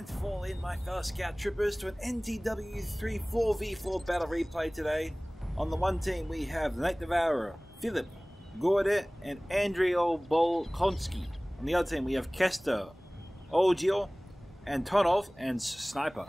and fall in, my fellow scout troopers, to an NTW3 4v4 battle replay today. On the one team, we have the Night Devourer, Philip, Gorde, and Andrei Bolkonsky. On the other team, we have Kester, Ogio, Antonov, and Sniper.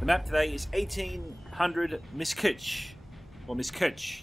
The map today is 1800 Miskitch, or Miskitch.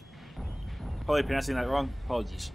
Probably pronouncing that wrong, apologies.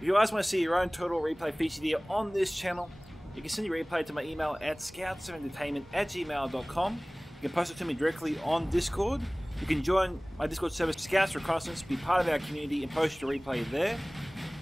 If you guys want to see your own total replay featured here on this channel, you can send your replay to my email at scoutsentertainment at gmail.com. You can post it to me directly on Discord. You can join my Discord server, Scouts Reconnaissance, be part of our community, and post your replay there.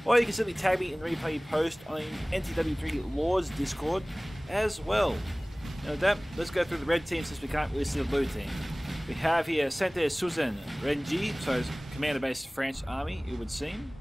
Or you can simply tag me and replay post on NTW3 Lords Discord as well. Now with that, let's go through the red team since we can't really see the blue team. We have here Sante Suzanne Renji, so commander-based French army, it would seem.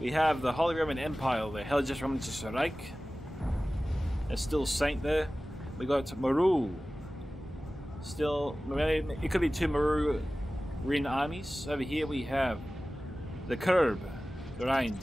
We have the Holy Roman Empire, the Heiliges Römisches Reich. There's still Saint there. We got Maru. Still, it could be two Maru Rin armies. Over here we have the Curb, the Rind.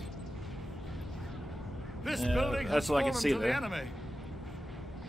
This Uh, building that's all I can see the there. enemy.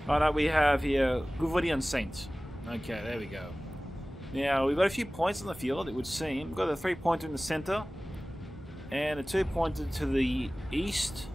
Oh no, we have here Gouvion Saint. Okay, there we go. Now, we've got a few points on the field, it would seem. We've got a three pointer in the center, and a two pointer to the east.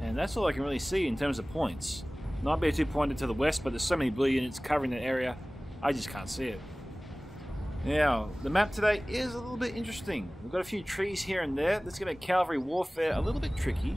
And that's all I can really see in terms of points. Not be too pointed to the west, but there's so many blue units covering that area, I just can't see it. Now, the map today is a little bit interesting. We've got a few trees here and there. That's going to make cavalry warfare a little bit tricky.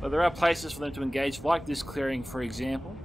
But there are places for them to engage, like this clearing, for example.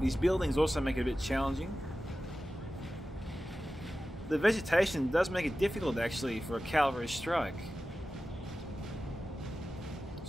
These buildings also make it a bit challenging. The vegetation does make it difficult, actually, for a cavalry strike.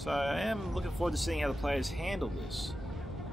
So I am looking forward to seeing how the players handle this.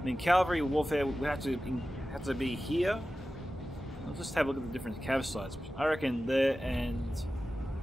I mean, cavalry warfare would have to have to be here. Let's just have a look at the different cav sites. I reckon there and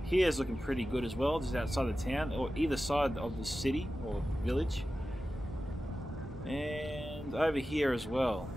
here is looking pretty good as well, just outside the town, or either side of the city or village. And over here as well.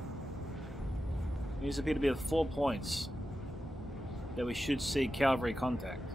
These appear to be the four points that we should see cavalry contact.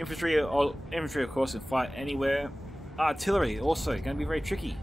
Infantry, or infantry of course, can fight anywhere. Artillery also going to be very tricky.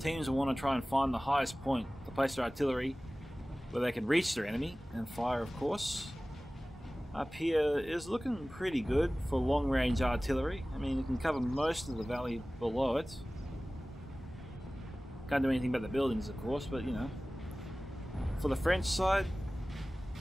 Teams will want to try and find the highest point to place their artillery where they can reach their enemy and fire, of course. Up here is looking pretty good for long range artillery. I mean, it can cover most of the valley below it. Can't do anything about the buildings, of course, but you know. For the French side,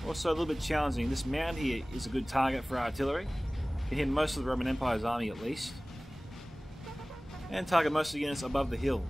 also a little bit challenging. This mound here is a good target for artillery. Can hit most of the Roman Empire's army at least. And target most of the units above the hill.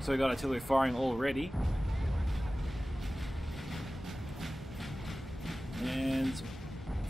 So we got artillery firing already. And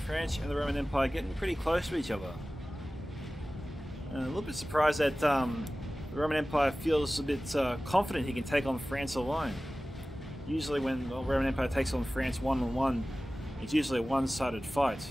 French and the Roman Empire getting pretty close to each other. And a little bit surprised that um, the Roman Empire feels a bit uh, confident he can take on France alone. Usually when the Roman Empire takes on France one on one, it's usually a one-sided fight.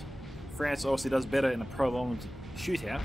France obviously does better in a prolonged shootout.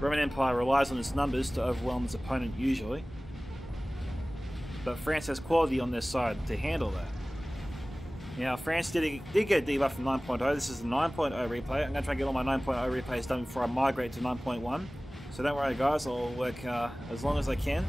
Roman Empire relies on its numbers to overwhelm its opponent usually. But France has quality on their side to handle that. Now, France did, did get a debuff from 9.0. This is a 9.0 replay. I'm going to try and get all my 9.0 replays done before I migrate to 9.1. So don't worry, guys. I'll work uh, as long as I can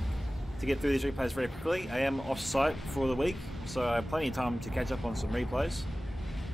to get through these replays very quickly. I am off site for the week, so I have plenty of time to catch up on some replays.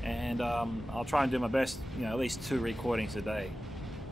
And um, I'll try and do my best, you know, at least two recordings a day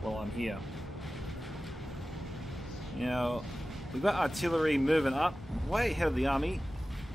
while I'm here. Now, we've got artillery moving up way ahead of the army.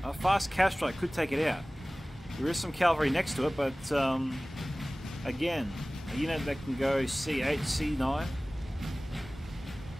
A fast cav strike could take it out. There is some cavalry next to it, but um, again, a unit that can go C8, C9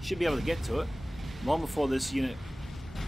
should be able to get to it long before this unit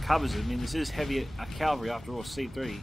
covers it. I mean, this is heavy cavalry after all, C3.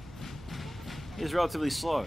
is relatively slow.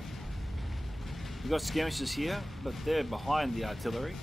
We've got skirmishers here, but they're behind the artillery.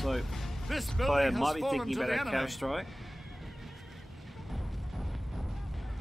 So, This player might be thinking about a cav strike.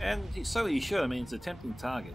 And so he should, I mean, it's a tempting target.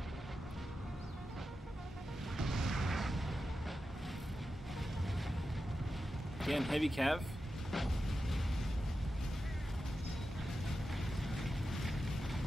Again, heavy cav.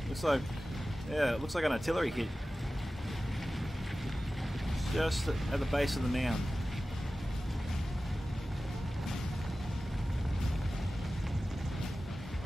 Looks like, yeah, it looks like an artillery hit. Just at the base of the mound.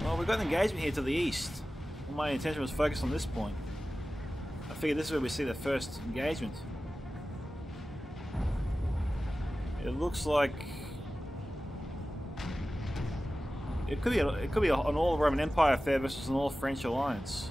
Well, we've got an engagement here to the east. Well, my intention was focused on this point. I figure this is where we see the first engagement. It looks like it could be a, it could be an all Roman Empire affair versus an all French alliance.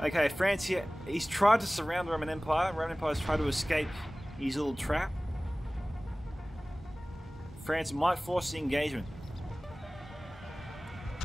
Okay, France here. He's tried to surround the Roman Empire. Roman Empire's tried to escape his little trap. France might force the engagement.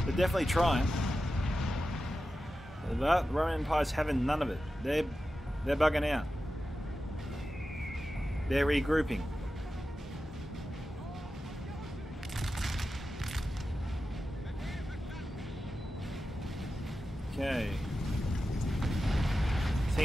They're definitely trying. But the Roman Empire's having none of it. They're they're bugging out. They're regrouping.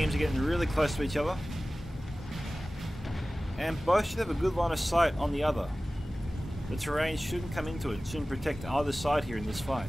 Teams are getting really close to each other. And both should have a good line of sight on the other. The terrain shouldn't come into it, shouldn't protect either side here in this fight.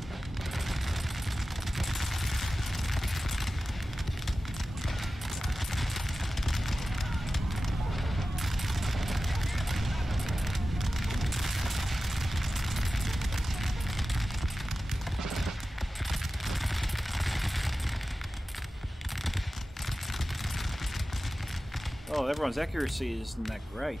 Oh, everyone's accuracy isn't that great.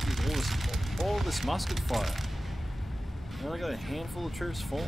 Dude, all this, all this musket fire. We only got a handful of troops fall.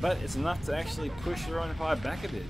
But it's enough to actually push the Roman Empire back a bit.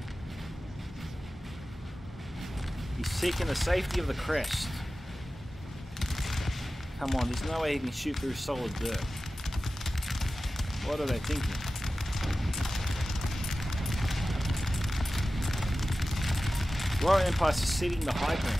He's seeking the safety of the crest. Come on, there's no way he can shoot through solid dirt. What are they thinking? Royal Empire seceding the high ground.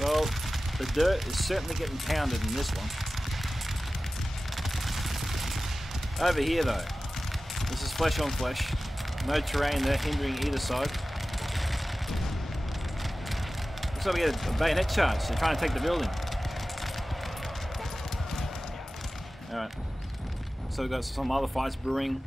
Well, the dirt is certainly getting pounded in this one. Over here though, this is flesh on flesh. No terrain there hindering either side. Looks like we get a bayonet charge. They're trying to take the building. Alright. So we've got some other fights brewing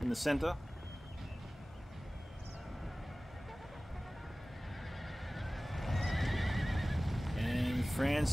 in the center.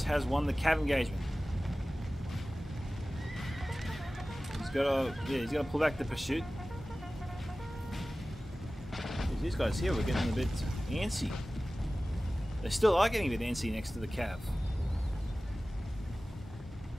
Has won the cav engagement. He's got to, yeah, he's got to pull back the pursuit. These guys here were getting a bit antsy. They still are getting a bit antsy next to the cav.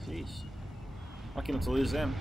Jeez. Lucky not to lose them.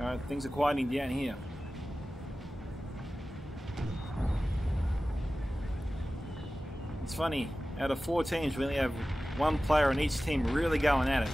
Alright, things are quieting down here. It's funny, out of four teams, we only have one player on each team really going at it.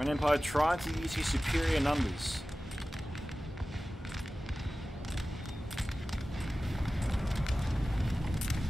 An Empire trying to use his superior numbers.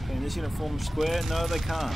Can this unit form square? No, they can't.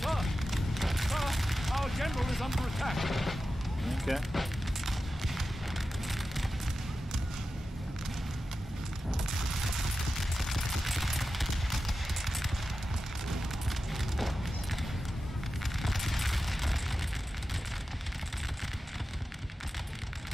Sir! Sir! Our general is under attack! Okay.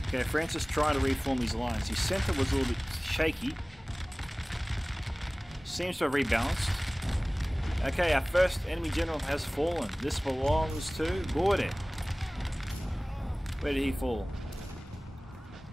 Okay, Francis trying to reform his lines. His center was a little bit shaky. Seems to have rebalanced. Okay, our first enemy general has fallen. This belongs to Gorde. Where did he fall?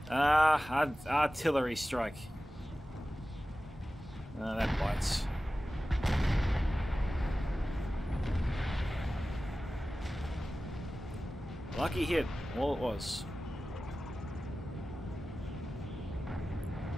Ah, art artillery strike. Ah, that bites. Lucky hit, all it was.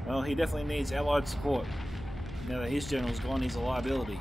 Well, he definitely needs allied support. Now that his general's gone, he's a liability.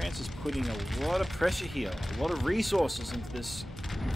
France is putting a lot of pressure here, a lot of resources into this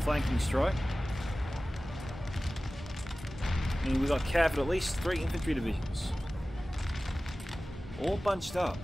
flanking strike. Mean, we've got Cav at least three infantry divisions. All bunched up.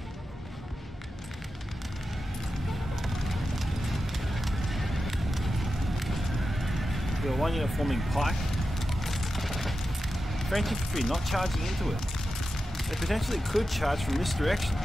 We got one unit forming pike. French infantry not charging into it. They potentially could charge from this direction.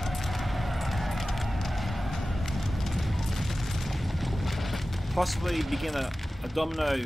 Possibly begin a, a domino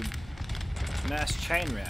mass chain route.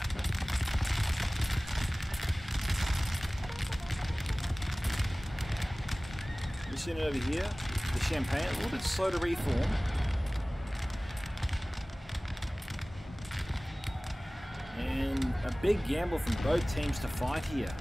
This it over here, the Champagne, a little bit slow to reform. And a big gamble from both teams to fight here.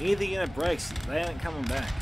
Either unit breaks, they aren't coming back.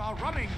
Are running.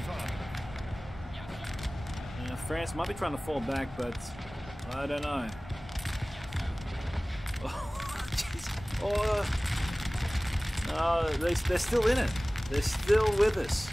Yeah, France might be trying to fall back, but I don't know. Oh. Oh, no, they, they're still in it. They're still with us.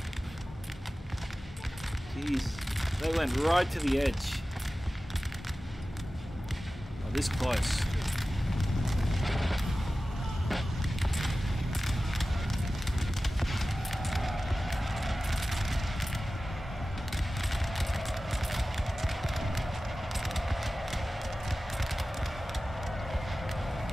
Jeez, they went right to the edge. Oh, this close.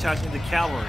Charge into cavalry.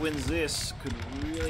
Wins this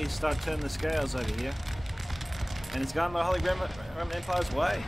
start turning the scales over here. And it's gone the Holy Roman, Empire's way.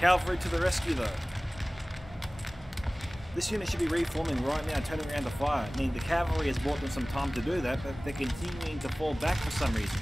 Cavalry to the rescue, though. This unit should be reforming right now, turning around the fire. I mean, the cavalry has bought them some time to do that, but they're continuing to fall back for some reason.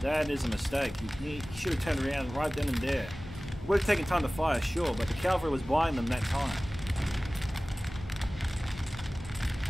That is a mistake. He should have turned around right then and there. It would have taken time to fire, sure, but the cavalry was buying them that time.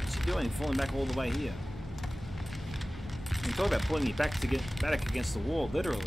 What's he doing? Falling back all the way here. You talk about pulling me back to get back against the wall, literally.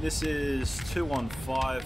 This is two on five.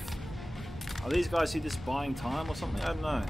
Are these guys here just buying time or something? I don't know.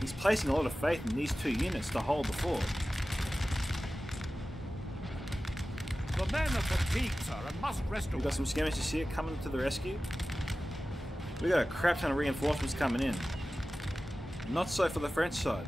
He's placing a lot of faith in these two units to hold the fort. The men are fatigued, sir, and must rest We've got some skirmishes here coming to the rescue. We got a crap ton of reinforcements coming in. Not so for the French side.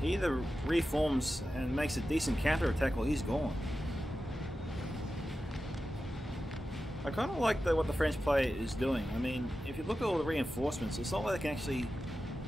He either reforms and makes a decent counter-attack or he's gone. I kind of like the, what the French player is doing. I mean, if you look at all the reinforcements, it's not like they can actually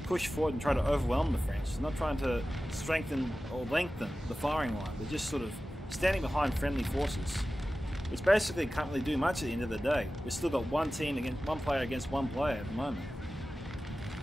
push forward and try to overwhelm the French. They're not trying to strengthen or lengthen the firing line. They're just sort of standing behind friendly forces. Which basically can't really do much at the end of the day. We've still got one team against one player against one player at the moment.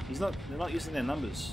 He's not they're not using their numbers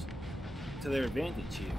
to their advantage here.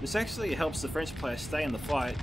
This actually helps the French player stay in the fight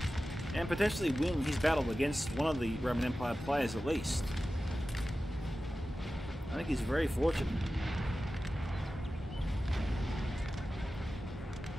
and potentially win his battle against one of the Roman Empire players at least. I think he's very fortunate.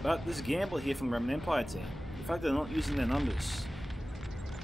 But this gamble here from the Roman Empire team, fact they're not using their numbers,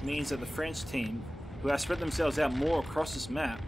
means that the French team, who have spread themselves out more across this map,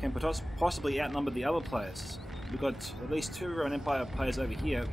can possibly outnumber the other players. We've got at least two Roman Empire players over here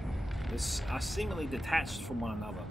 that are seemingly detached from one another.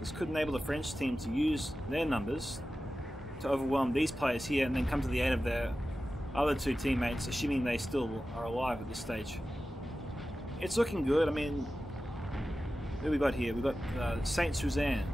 This could enable the French team to use their numbers to overwhelm these players here and then come to the aid of their other two teammates, assuming they still are alive at this stage it's looking good. I mean, who we got here? We got uh, Saint Suzanne.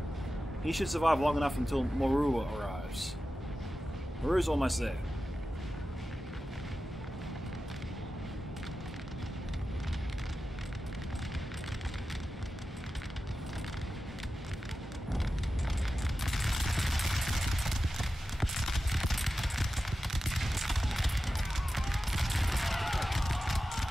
He should survive long enough until Morua arrives. Morua's almost there.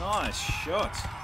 Nice shot.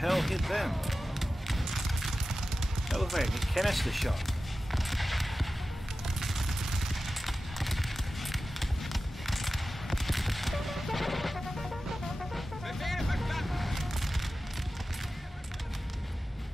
Hell hit them? That looked like a canister shot.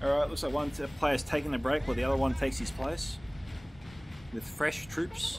Alright, looks like one player's taking a break while the other one takes his place. With fresh troops.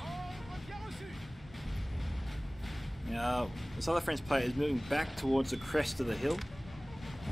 Now, this other French player is moving back towards the crest of the hill.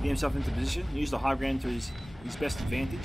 Get himself into position, use the high ground to his, his best advantage.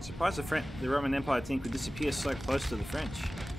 Surprised the, French, the Roman Empire team could disappear so close to the French.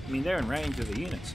I mean, they're in range of the units.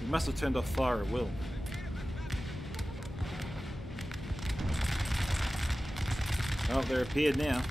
He must have turned off fire at will. Oh, they're appeared now.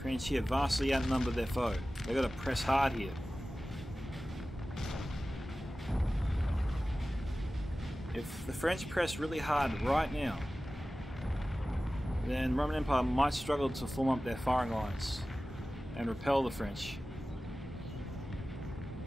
French here vastly outnumber their foe. They've gotta press hard here. If the French press really hard right now, then Roman Empire might struggle to form up their firing lines and repel the French.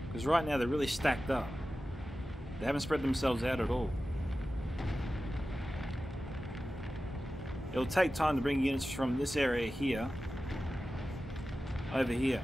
Because right now they're really stacked up. They haven't spread themselves out at all. It'll take time to bring units from this area here over here.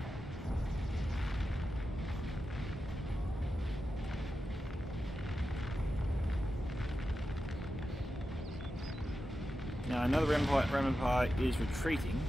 Now another Empire, Roman Empire is retreating.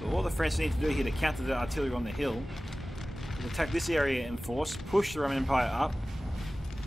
But all the French need to do here to counter the artillery on the hill is attack this area in force, push the Roman Empire up,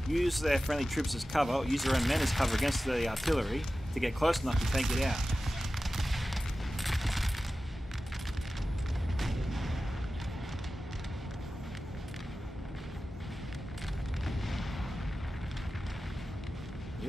use their friendly troops as cover, use their own men as cover against the artillery to get close enough to take it out.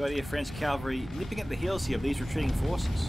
Got your French cavalry nipping at the heels here of these retreating forces.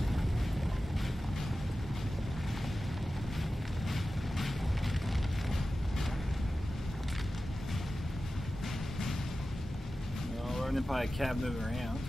Well, Roman Empire cav moving around.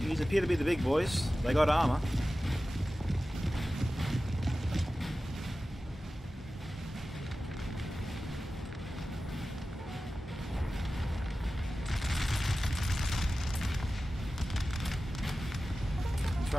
These appear to be the big boys. They got armor.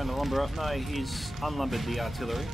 To lumber up. No, he's unlumbered the artillery.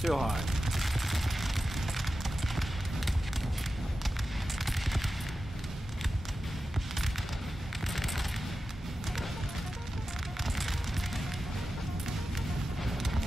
Too high.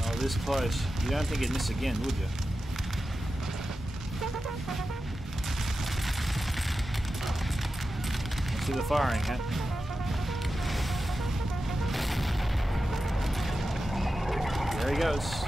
Oh, this close. You don't think it'd miss again, would you? The firing hat. There he goes.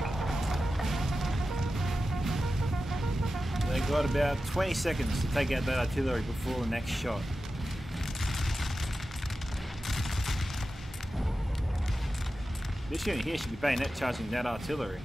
They got about 20 seconds to take out that artillery before the next shot. This unit here should be bayonet charging that artillery.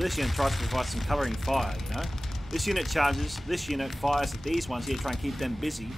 This unit tries to provide some covering fire, you know? This unit charges, this unit fires at these ones here try and keep them busy.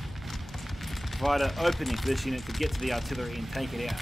Provide an opening for this unit to get to the artillery and take it out.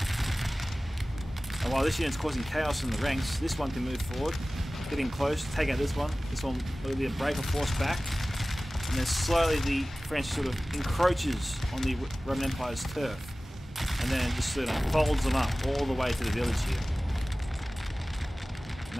And while this unit's causing chaos in the ranks, this one can move forward, get in close, take out this one. This one will be a break of force back. And then slowly the French sort of encroaches on the Roman Empire's turf. And then just sort of folds them up all the way to the village here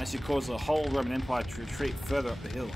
that should cause the whole Roman Empire to retreat further up the hill.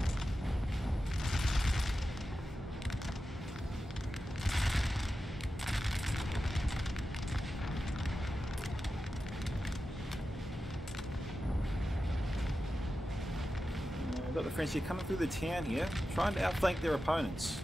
Uh, We've got the French here coming through the town here, trying to outflank their opponents.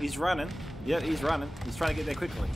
He's running. Yeah, he's running. He's trying to get there quickly.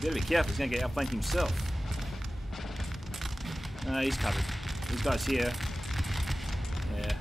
Better be careful, he's gonna get outflanked himself. No, he's covered. These guys here. Yeah.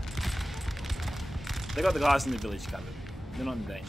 They got the guys in the village covered. They're not in danger.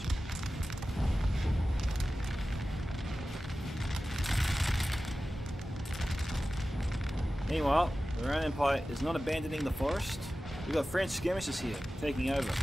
Meanwhile, the Roman Empire is not abandoning the forest. We've got French skirmishers here, taking over.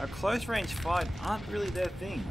Our close range fight aren't really their thing.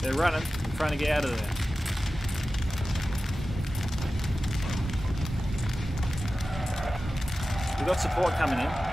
They're running, trying to get out of there. We've got support coming in.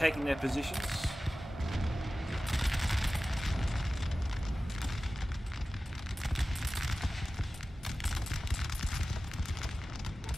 Retaking their positions.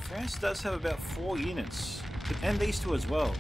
France does have about four units, and these two as well.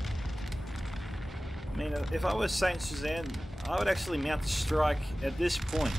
I mean, uh, if I was Saint Suzanne, I would actually mount a strike at this point.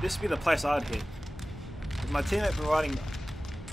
This would be the place I'd hit. With my teammate providing,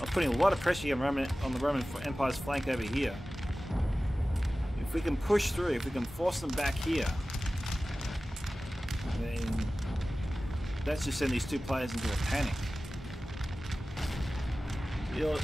I'm putting a lot of pressure on the Roman Empire's flank over here. If we can push through, if we can force them back here, then that's just send these two players into a panic. You'll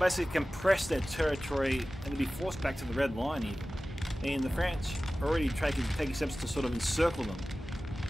basically compress their territory and be forced back to the red line even. And the French are already taking, taking steps to sort of encircle them,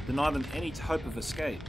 deny them any hope of escape.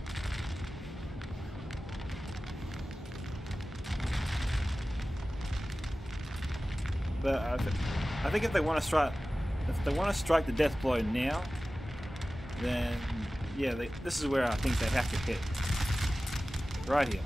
But th I think if they want to strike, if they want to strike the death blow now, then yeah, they, this is where I think they have to hit. Right here.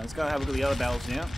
let's go have a look at the other battles now.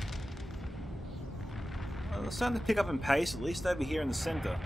Well, they're starting to pick up in pace, at least over here in the center.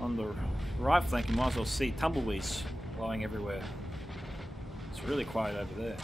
On the right flank, you might as well see tumbleweeds blowing everywhere. It's really quiet over there.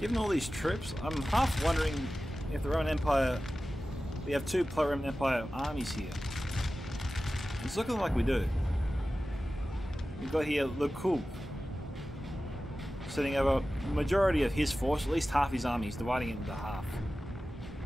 Given all these troops, I'm half wondering if the Roman Empire we have two Roman Empire armies here. It's looking like we do. We've got here Lecoultre sending over majority of his force, at least half his army, he's dividing it into half.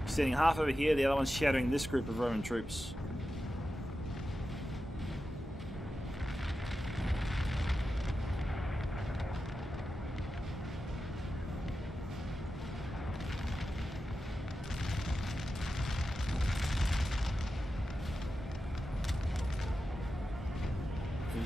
Sending half over here, the other one's shattering this group of Roman troops.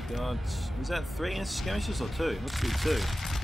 got... Is that three skirmishes or two? Let's do two.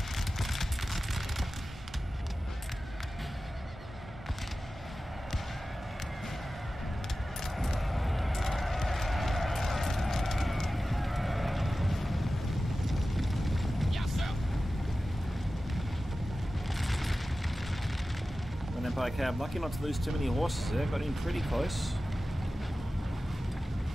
Empire Cav, lucky not to lose too many horses there, got in pretty close.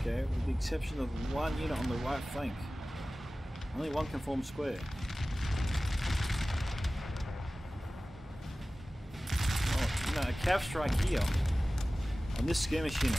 Okay, with the exception of one unit on the right flank. Only one can form square. Cav strike here on this skirmish unit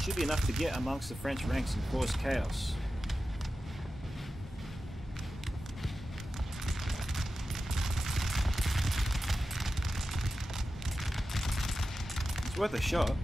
should be enough to get amongst the French ranks and cause chaos. It's worth a shot.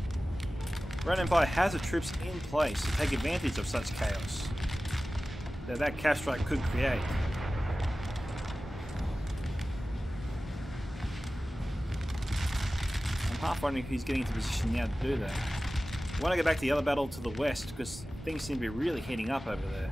Red Empire has the troops in place to take advantage of such chaos that that cav strike could create. Half wondering he's getting into position now to do that. I want to go back to the other battle to the west because things seem to be really heating up over there.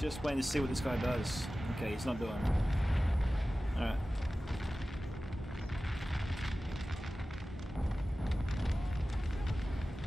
Just waiting to see what this guy does. Okay, he's not doing it. Alright.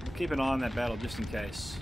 We'll keep an eye on that battle just in case.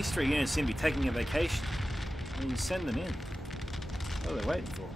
These three units seem to be taking a vacation. I mean, send them in. What are they waiting for?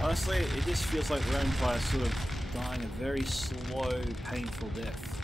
Honestly, it just feels like Roman Empire is sort of dying a very slow, painful death.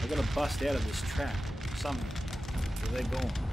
They've got to bust out of this trap somehow. So they're gone.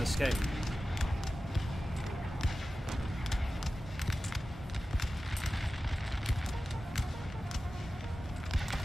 Escape.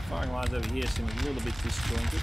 Firing lines over here seem a little bit disjointed.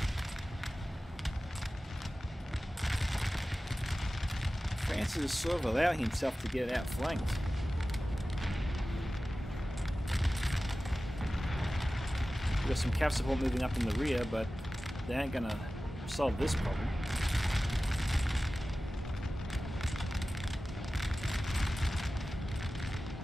Francis is sort of allowing himself to get outflanked. We've got some cav support moving up in the rear, but they ain't gonna solve this problem.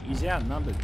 He's outnumbered.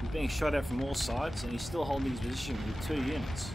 He's being shot at from all sides, and he's still holding his position with two units.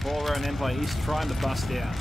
Poor Roman Empire, he's trying to bust out.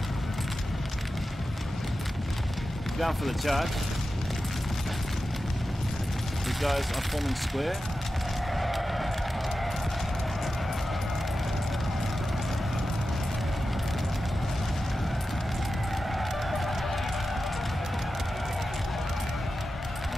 He's going for the charge. These guys are forming square.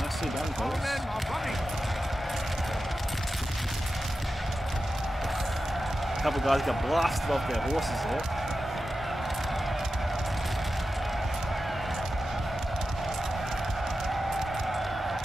Nicely done, Our fellas. men are running. A couple guys got blasted off their horses there.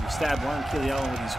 You stab one, kill the other one with his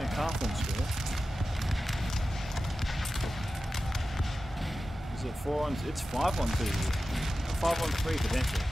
a confidence score. Is it four on? It's five on two. Three potentially.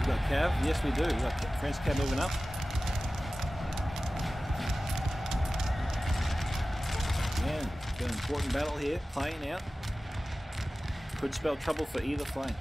We got Cav. Yes, we do. We got French Cav moving up. Again, got an important battle here playing out. Could spell trouble for either flank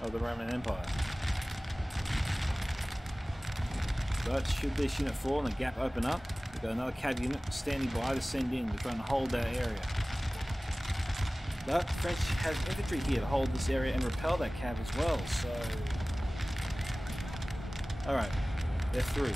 of the Roman Empire. But should this unit fall and the gap open up, got another cav unit standing by to send in. We're trying to hold that area. But French has infantry here to hold this area and repel that cav as well, so... Alright, they're through.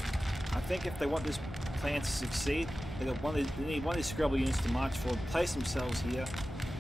I think if they want this plan to succeed, they got one these, they need one of these Scrabble units to march forward, place themselves here,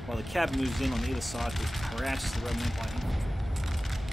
while the cav moves in on either side to harass the Roman Empire infantry.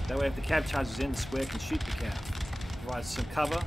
That way if the cav charges in, the square can shoot the cav. Provides some cover,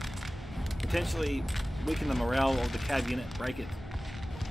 potentially weaken the morale of the cav unit, break it,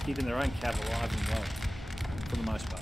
keeping their own cav alive and well, for the most part.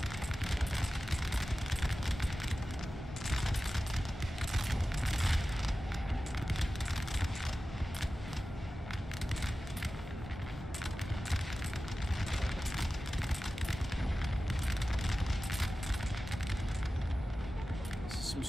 Some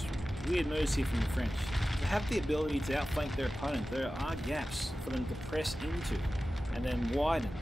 weird moves here from the French. Have the ability to outflank their opponent. There are gaps for them to press into. and then widened,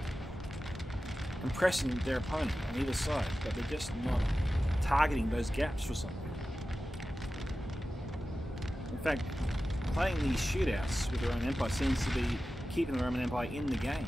compressing their opponent on either side, but they're just not targeting those gaps for something. In fact, playing these shootouts with the Roman Empire seems to be keeping the Roman Empire in the game.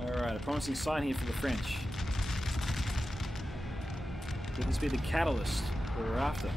Alright, a sign here for the French. Could this be the catalyst we're after?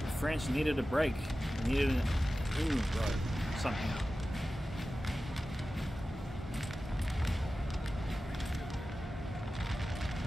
The French needed a break. They needed an inroad somehow.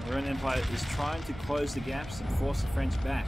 The Roman Empire is trying to close the gaps and force the French back.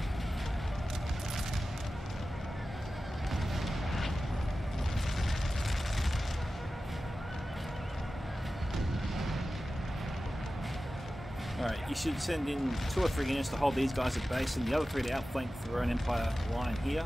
Alright, you should send in two or three units to hold these guys at base and the other three to outflank the Roman Empire line here.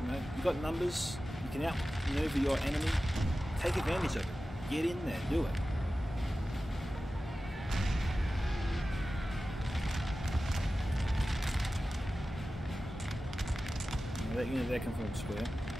You know, you've got numbers, you can outmaneuver your enemy. Take advantage of it. Get in there, do it. Now that unit there come from the square.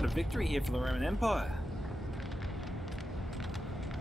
Got a victory here for the Roman Empire.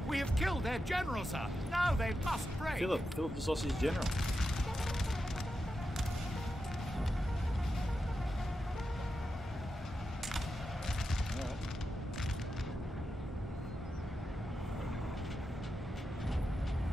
We have killed their general, sir. Now they must break. Philip, Philip the Sausage General. Alright.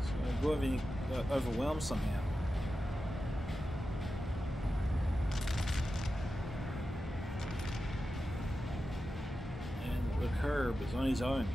So got uh, overwhelmed somehow. And the is on his own.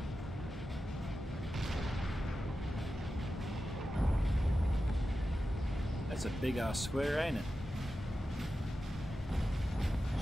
That's a big ass square, ain't it?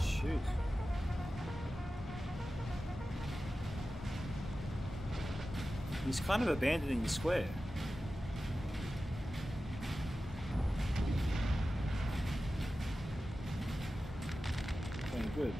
Shoot. He's kind of abandoning the square. Good.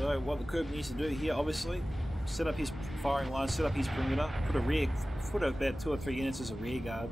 So what the Kurb needs to do here, obviously, set up his firing line, set up his perimeter, put a rear, put about two or three units as a rear guard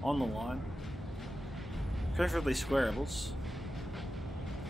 on the line, preferably squarables,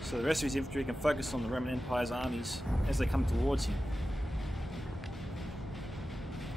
so the rest of his infantry can focus on the Roman Empire's armies as they come towards him.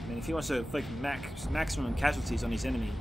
I mean, if he wants to inflict max, maximum casualties on his enemy,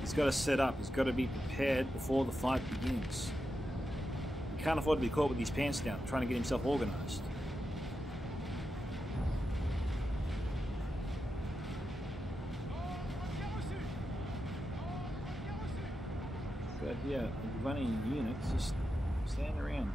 he's got to set up, he's got to be prepared before the fight begins. Can't afford to be caught with his pants down, trying to get himself organised. But yeah, running units, just stand around.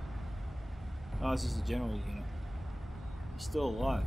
Oh, this is a general unit. He's still alive.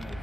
Okay.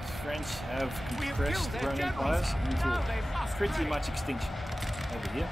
The French have compressed Roman empires into pretty much extinction over here.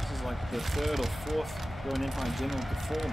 This is like the third or fourth Roman Empire general fall.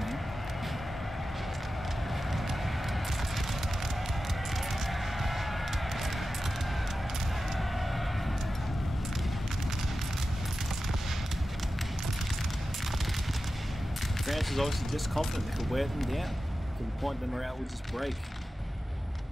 France is obviously just confident they could wear them down to point them morale would just break.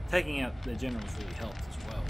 Taking out their generals really helped as well.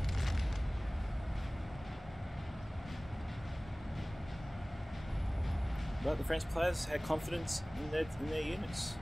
But the French players had confidence in their, in their units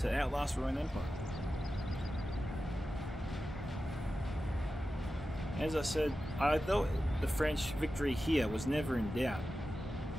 to outlast the Roman Empire. As I said, I thought the French victory here was never in doubt.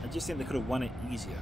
I just think they could have won it easier.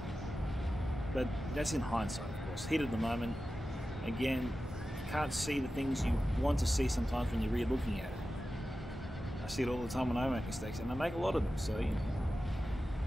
But that's in hindsight, of course. Heat of the moment. Again, can't see the things you want to see sometimes when you're re-looking at it. I see it all the time when I make mistakes, and I make a lot of them, so, you know.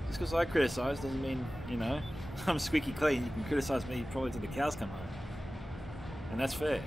Just because I criticise doesn't mean, you know, I'm squeaky clean. You can criticise me probably till the cows come home. And that's fair.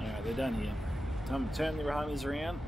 Alright, they're done Time turn the armies around.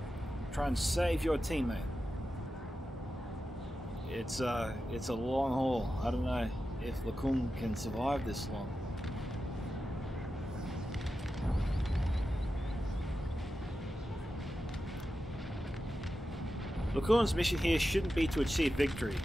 Try and save your teammate. It's uh, it's a long haul. I don't know if Lacum can survive this long. Lacum's mission here shouldn't be to achieve victory.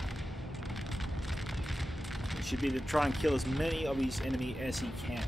It should be to try and kill as many of his enemy as he can.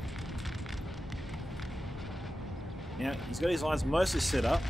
Now, he's got his lines mostly set up.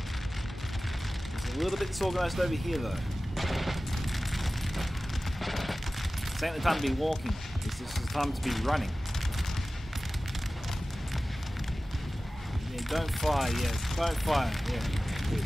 He's a little bit disorganized over here, though. This ain't the time to be walking. This is the time to be running. Yeah, don't fire, yeah. Don't fire, yeah. Good.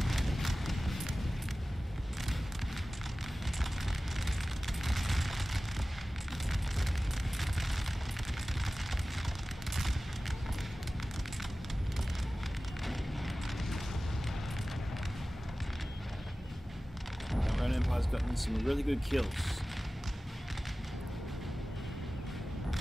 Roman Empire's some really good kills.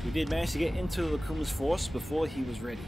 We did manage to get into Lacum's force before he was ready.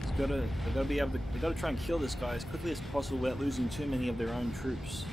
He's gotta, they gotta be able to, they gotta try and kill this guy as quickly as possible without losing too many of their own troops.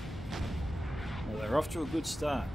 Well, they're off to a good start.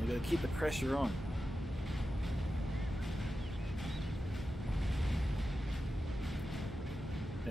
They gotta keep the pressure on.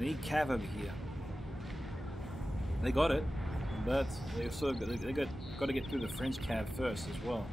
They need Cav over here. They got it, but they of got, they got got to get through the French Cav first as well.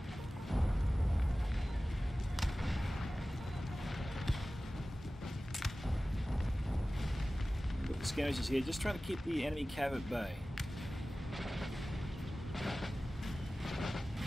Got the skirmishers here, just trying to keep the enemy Cav at bay.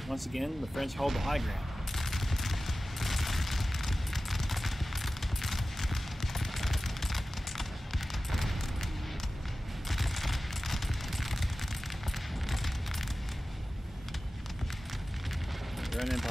Once again, the French hold the high ground.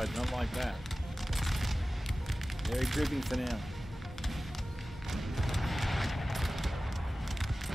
Roman Empire don't like that. They're grouping for now.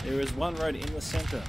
There is one road in the centre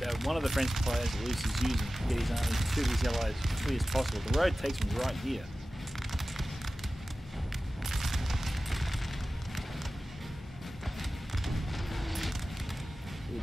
that one of the French players at least is using to get his army to his allies as quickly as possible. The road takes him right here.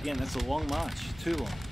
Again, that's a long march. Too long.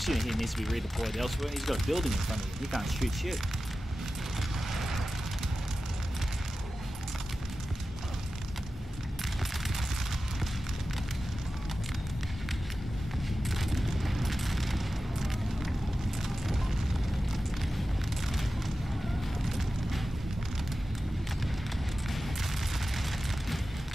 This unit here needs to be redeployed elsewhere. He's got a building in front of him. He can't shoot shit.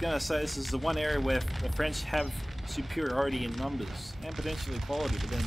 Gonna say this is the one area where the French have superiority in numbers and potentially quality, but then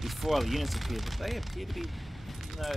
these four other units appear, but they appear to be, you know,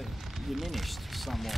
diminished somewhat.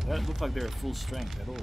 They don't look like they're at full strength at all.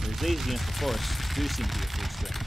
Whereas these units before us do seem to be at full strength.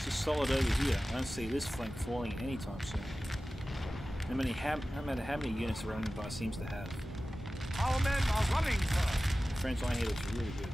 It's just solid over here. I don't see this flank falling anytime soon. No matter how, no matter how many units the Roman Empire seems to have. Our men are running, sir. The French line here looks really good.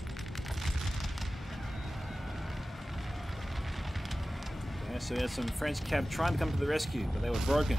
Okay, so we had some French cav trying to come to the rescue, but they were broken.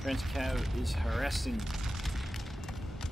French cav is harassing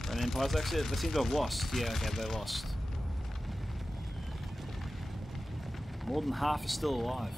Roman Empires. Actually, they seem to have lost. Yeah, okay, they lost. More than half are still alive.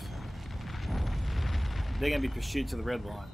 They're going to be pursued to the red line.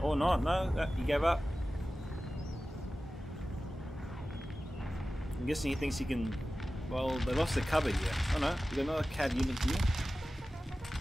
Or not, no, that, he gave up. I'm guessing he thinks he can... Well, they lost their cover here. Oh no, we got another cav unit here.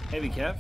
Heavy cav.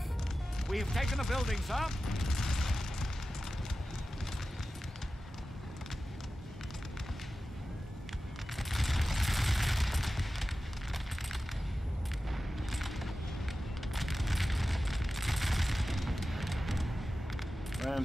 We've taken the building, sir.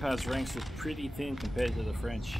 Empire's ranks look pretty thin compared to the French.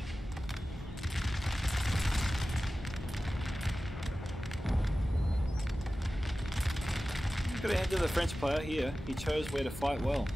To hand to the French player here. He chose where to fight well.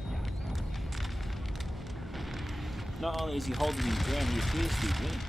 Not only is he holding his ground, he appears to be winning.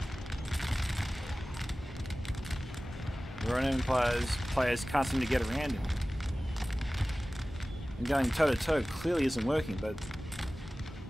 The Roman Empire's players can't seem to get around him. And going toe to toe clearly isn't working, but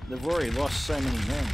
they've already lost so many men.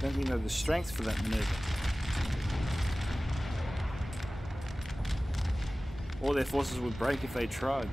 Don't think they have the strength for that maneuver. All their forces would break if they tried.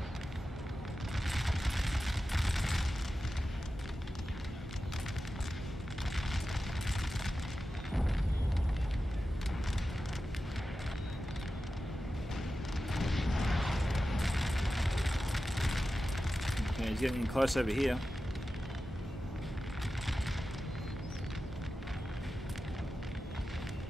Okay, he's getting close over here.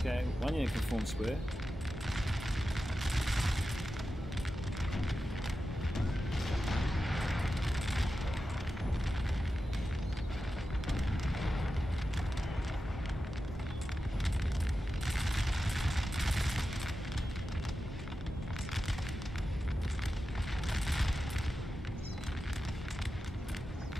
Okay, one unit can form square.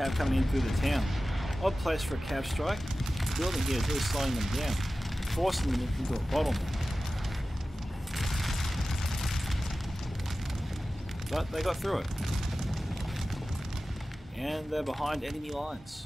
Cav coming in through the town. Odd place for a cav strike. The building here is really slowing them down, forcing them into a bottleneck. But they got through it. And they're behind enemy lines.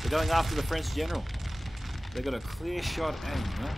They're going after the French general. They've got a clear shot aim, you know?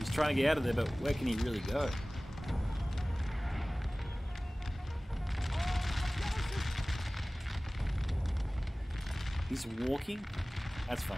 He's trying to get out of there, but where can he really go? He's walking? That's fun.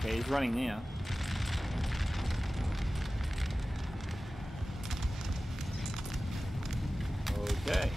Okay, he's running now. Okay.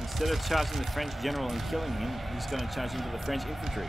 Instead of charging the French general and killing him, he's going to charge into the French infantry.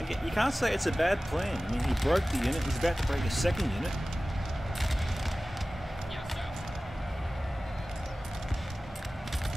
Again, you can't say it's a bad plan. I mean, he broke the unit. He's about to break a second unit.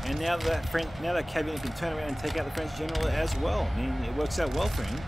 And now that French, now that cav unit can turn around and take out the French general as well. I mean, it works out well for him.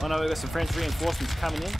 Oh no, we've got some French reinforcements coming in.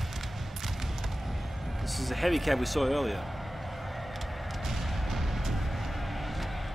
This is a heavy cav we saw earlier.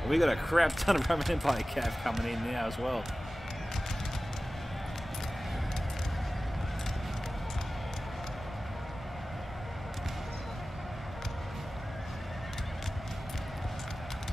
We got a crap ton of Roman Empire cav coming in now as well.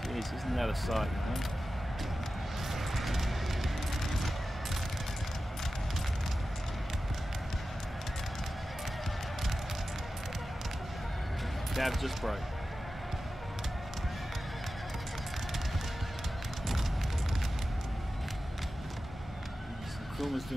Jeez, isn't that a sight,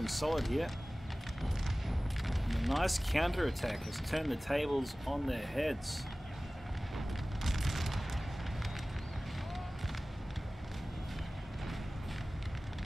Solid here. And a nice counter attack has turned the tables on their heads.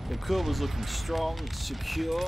The Kur was looking strong, secure.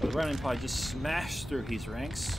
But the Roman Empire just smashed through his ranks.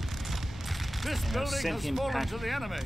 This And building sent has him fallen pack- to the enemy.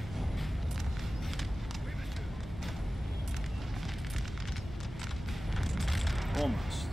Almost.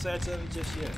Say it's over just yet.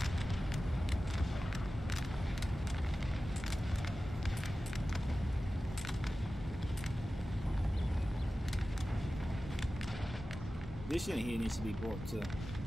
This unit here needs to be brought to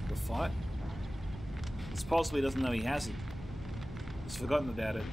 the fight. It's possible he doesn't know he has it. He's forgotten about it.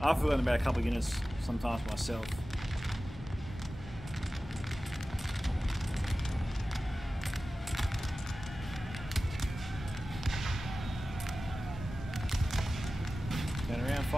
I've forgotten about a couple of units sometimes myself.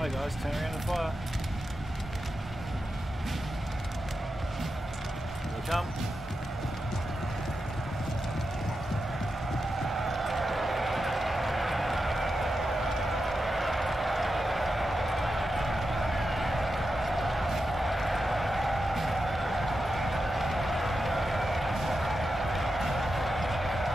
Fire, guys. Turn around and fire. Here they come.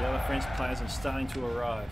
The players are starting to arrive.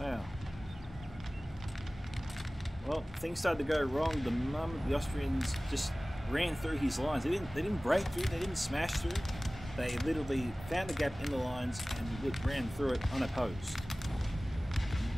Wow. Well, things started to go wrong the moment the Austrians just ran through his lines. They didn't. They didn't break through. They didn't smash through. They literally found the gap in the lines and ran through it unopposed.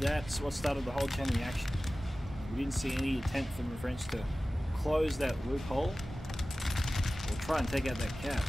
That's what started the whole chain reaction. We didn't see any attempt from the French to close that loophole or try and take out that cav.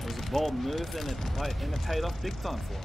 It was a bold move and it, and it paid off big time for them.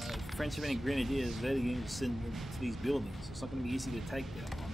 Uh, French have any grenadiers, they're going to send them to these buildings. It's not going to be easy to take that one.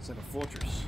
It's like a fortress.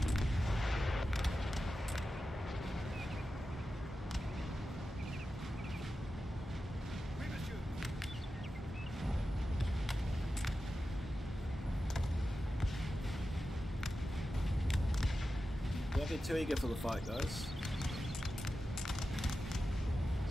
Don't get too eager for the fight, guys.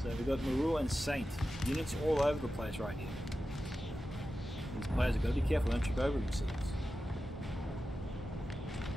So we've got Maru and Saint. Units all over the place right here. These players have got to be careful, don't trip over themselves.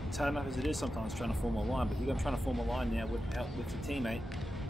It's hard enough as it is sometimes trying to form a line, but you're going to try to form a line now with, out with the teammate,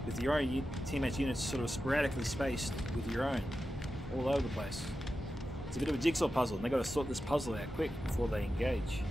with your own teammate's units sort of sporadically spaced with your own, all over the place. It's a bit of a jigsaw puzzle, and they've got to sort this puzzle out quick before they engage.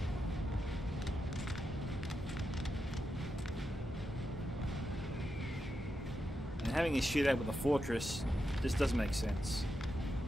Having a shootout with a fortress just doesn't make sense.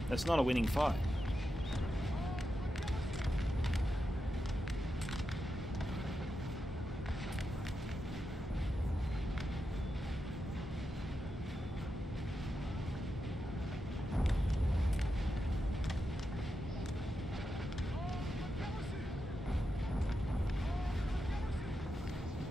That's not a winning fight.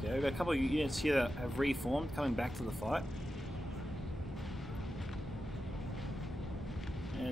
Okay, we've got a couple of units here that have reformed, coming back to the fight.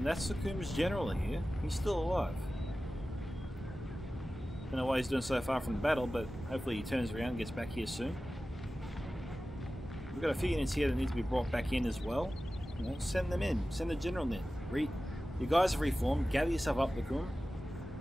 And that's Sukum's general here. He's still alive. Don't know why he's doing so far from the battle, but hopefully he turns around and gets back here soon. We've got a few units here that need to be brought back in as well. You know, send them in. Send the general in. Re you guys have reformed. Gather yourself up, Lakum,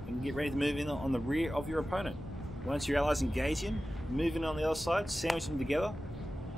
and get ready to move in on the rear of your opponent. Once your allies engage him, move in on the other side, sandwich them together,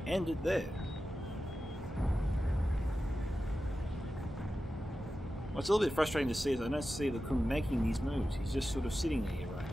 end it there. What's a little bit frustrating to see is I don't see the Kun making these moves. He's just sort of sitting there right.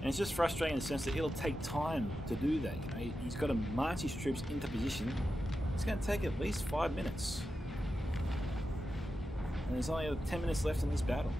And it's just frustrating in the sense that it'll take time to do that. You know, He- he's got to march his troops into position. It's going to take at least five minutes. And there's only 10 minutes left in this battle.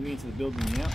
Moving into the building now.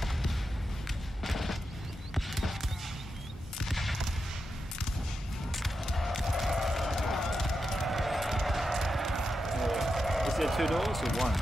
Uh, Is there two doors or one?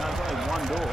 No, there's only one door.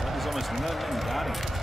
Well, There's almost no men guarding it.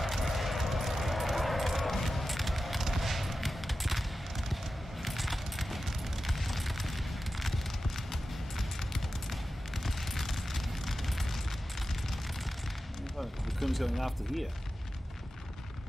Going after here.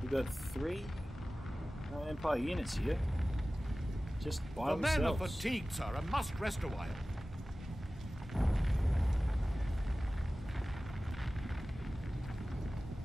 We've got three. Roman Empire units here. Just by The men are fatigued, sir, and must rest a while.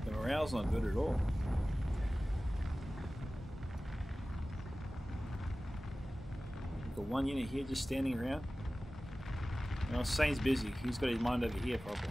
The morale's not good at all. The one unit here just standing around. You know, Saint's busy. He's got his mind over here probably.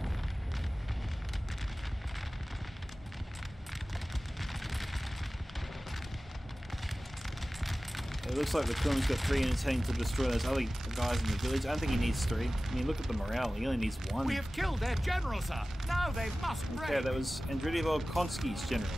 Looks like the Kun's got three units heading to destroy those other guys in the village. I don't think he needs three. I mean, look at the morale. He only needs one. We have killed their general, sir. Now they must Okay, break. that was Andrei Bolkonsky's general.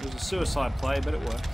It was a suicide play, but it worked.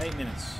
Eight minutes.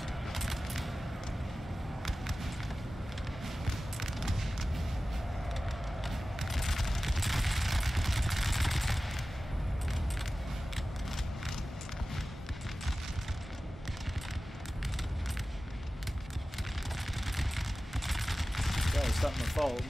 Okay, starting to fold.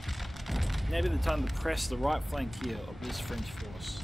Now be the time to press the right flank here of this French force.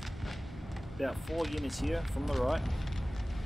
About four units here from the right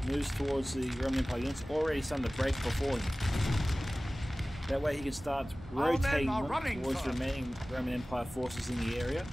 moves towards the Roman Empire units, already starting to break before him. That way he can start men rotating are them running, towards sir. remaining Roman Empire forces in the area.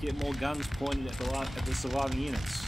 Get more guns pointed at the, at the surviving units.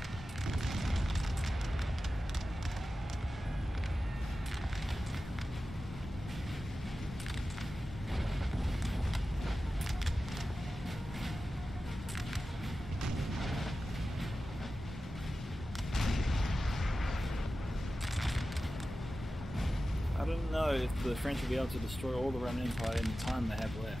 I don't know if the French will be able to destroy all the Roman Empire in the time they have left.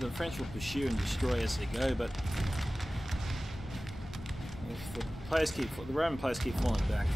The French will pursue and destroy as they go, but if the players keep, the Roman players keep falling back,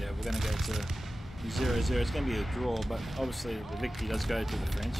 yeah, we're going to go to Zero zero. It's going to be a draw, but obviously the victory does go to the French.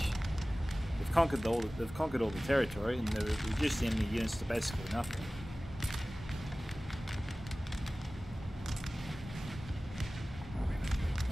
They've conquered all. The, they've conquered all the territory, and they've reduced the enemy units to basically nothing.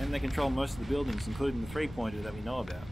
And they control most of the buildings, including the three-pointer that we know about.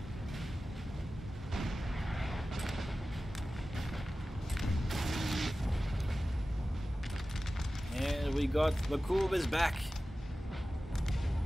And we got Lakub is back.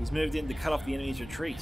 He's moved in to cut off the enemy's retreat.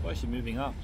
Why is she moving up?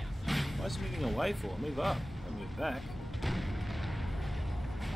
Why is she moving away for? Move up. Don't move back. Where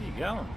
are you going?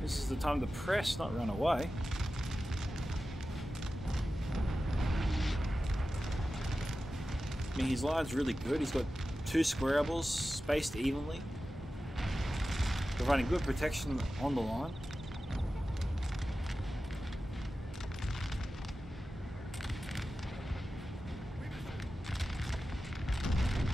This is the time to press, not run away. His line's really good. He's got two squarables spaced evenly, providing good protection on the line.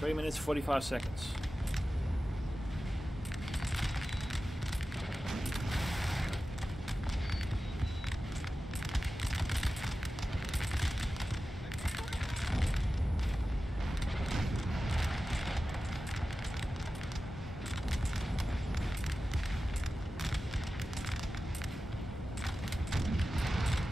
Three minutes, 45 seconds.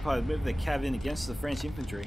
Empire moved their cav in against the French infantry.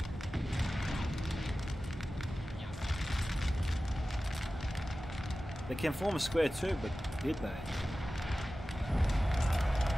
They can form a square too, but did they?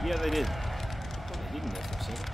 Yeah, they did. Thought they didn't a second.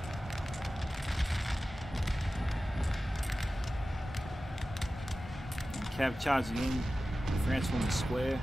And Cav charging in. Transform the square.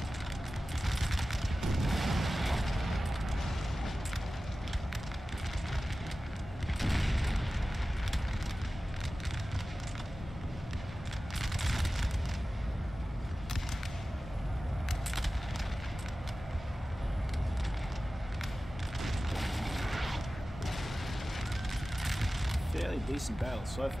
Fairly decent battle so far.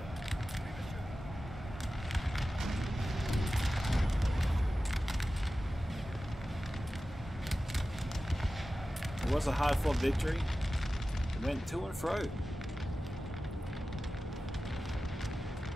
It was a hard fought victory. It went to and fro.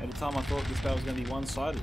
At the time I thought this battle was going to be one-sided.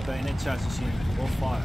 Got bayonet charges unit or fire.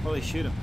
Probably shoot him.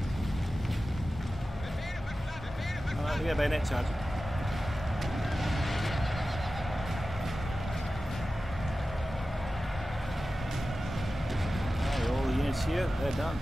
Uh, we got bayonet charge. Okay, all the units here, they're done.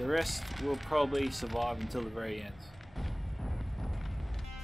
The rest will probably survive until the very end.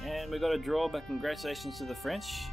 And we got a draw, but congratulations to the French.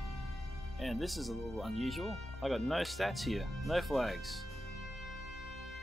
And this is a little unusual. I got no stats here, no flags.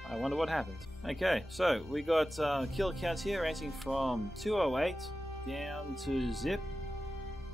I wonder what happened. Okay, so we got uh, kill counts here ranging from 208 down to zip.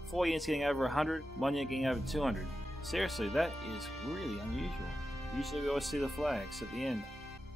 Four units getting over 100, one unit getting over 200. Seriously, that is really unusual. Usually we always see the flags at the end.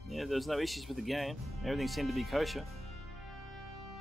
Yeah, there's no issues with the game. Everything seemed to be kosher.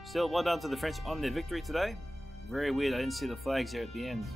Still, well done to the French on their victory today. Very weird, I didn't see the flags there at the end.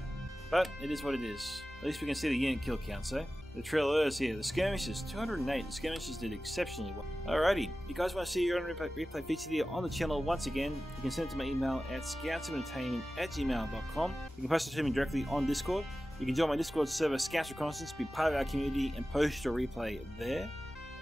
But it is what it is. At least we can see the unit kill counts, eh? The trailers here. The skirmishes, 208. The skirmishes did exceptionally well. Alrighty, you guys want to see your own replay, replay featured here on the channel once again, you can send it to my email at scoutsentertainment at gmail.com. You can post it to me directly on Discord. You can join my Discord server, Scouts Reconnaissance, be part of our community, and post your replay there.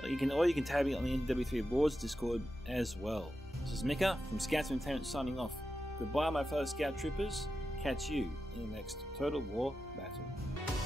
Or you can, or you can tab me on the NTW3 Boards Discord as well. This is Mika from Scouts Entertainment signing off. Goodbye, my fellow Scout Troopers. Catch you in the next Total War battle.